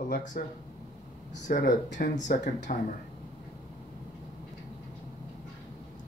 Alexa, set a 10 second timer.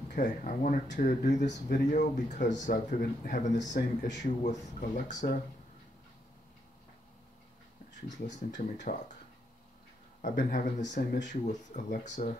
Okay, I wanted to do this video because I've been having the same issue with Alexa. She's listening to me talk. I've been having the same issue with Alexa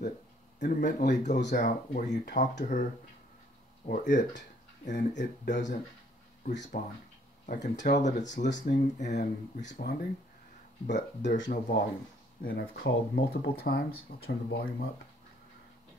that intermittently goes out where you talk to her or it and it doesn't respond. I can tell that it's listening and responding, but there's no volume. And I've called multiple times. I'll turn the volume up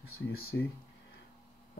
so you see.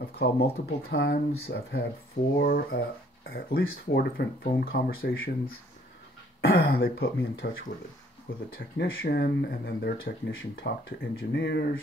I've called multiple times. I've had four, uh, at least four different phone conversations. they put me in touch with it with a technician, and then their technician talked to engineers,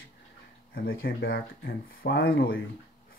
and they came back and finally,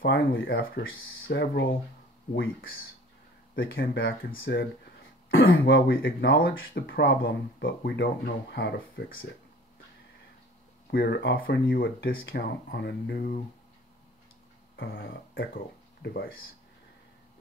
finally, after several weeks, they came back and said, well, we acknowledge the problem, but we don't know how to fix it. We're offering you a discount on a new uh, Echo device.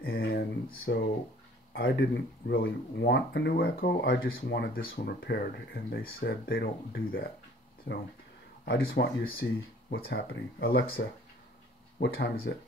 And so I didn't really want a new Echo. I just wanted this one repaired. And they said they don't do that. So I just want you to see what's happening. Alexa, what time is it?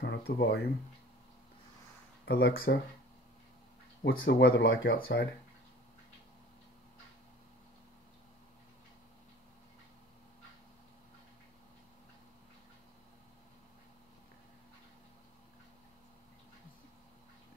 Turn up the volume. Alexa, what's the weather like outside?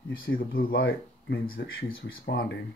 You see the blue light means that she's responding,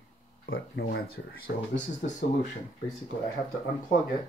but no answer. So this is the solution. Basically, I have to unplug it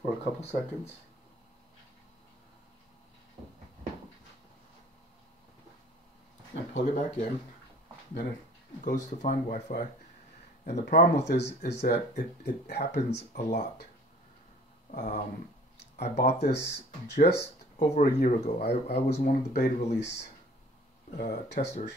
for a couple seconds. And plug it back in. Then it goes to find Wi-Fi. And the problem with this is that it, it happens a lot. Um, I bought this just over a year ago. I, I was one of the beta release uh, testers.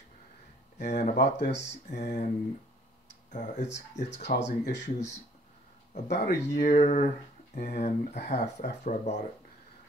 And I bought this and uh, it's, it's causing issues about a year and a half after I bought it.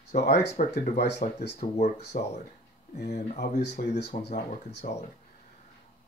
So I expect a device like this to work solid and obviously this one's not working solid.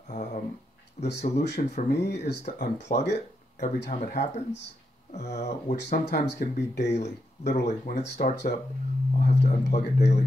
Um, the solution for me is to unplug it every time it happens, uh, which sometimes can be daily. Literally, when it starts up, I'll have to unplug it daily.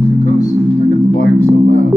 There it goes. I got the volume so loud.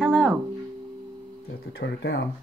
Hello. I have to turn it down.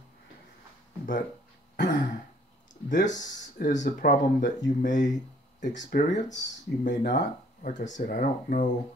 But this is a problem that you may experience, you may not like I said, I don't know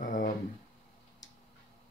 um,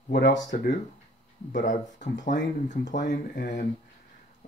what else to do, but I've complained and complained, and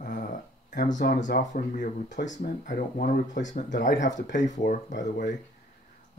uh, Amazon is offering me a replacement. I don't want a replacement that I'd have to pay for, by the way,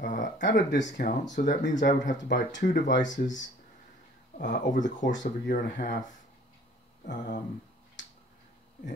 uh, at a discount. So that means I would have to buy two devices uh, over the course of a year and a half. Um,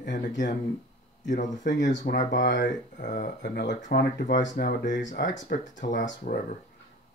and again, you know, the thing is, when I buy uh, an electronic device nowadays, I expect it to last forever.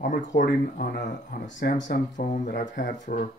I'm recording on a on a Samsung phone that I've had for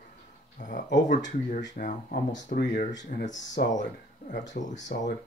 uh, over two years now, almost three years, and it's solid, absolutely solid.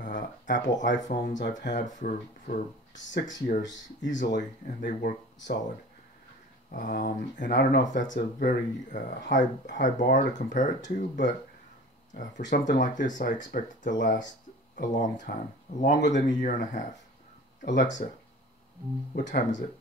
Uh, Apple iPhones I've had for for six years easily, and they work solid. Um, and I don't know if that's a very uh, high high bar to compare it to, but uh, for something like this, I expect it to last a long time, longer than a year and a half. Alexa, what time is it?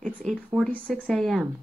It's 8:46 a.m.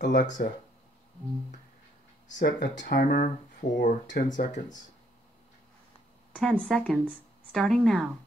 Alexa, set a timer for 10 seconds. 10 seconds, starting now.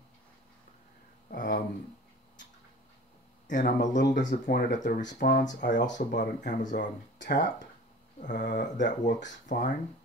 Um, and I'm a little disappointed at the response. I also bought an Amazon Tap uh, that works fine.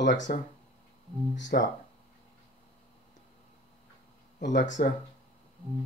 Alexa, stop. Alexa,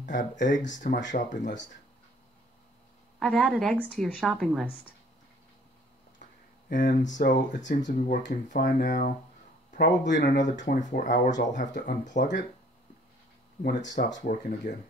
add eggs to my shopping list. I've added eggs to your shopping list. And so it seems to be working fine now. Probably in another 24 hours, I'll have to unplug it when it stops working again.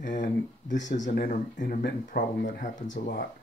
And this is an inter intermittent problem that happens a lot.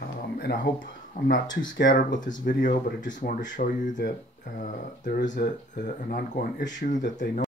Um, and I hope I'm not too scattered with this video, but I just wanted to show you that uh, there is a, a, an ongoing issue that they know